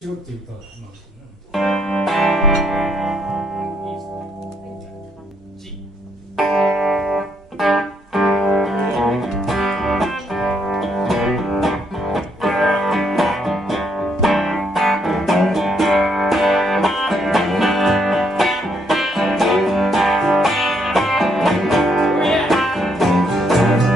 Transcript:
よっていうかなあ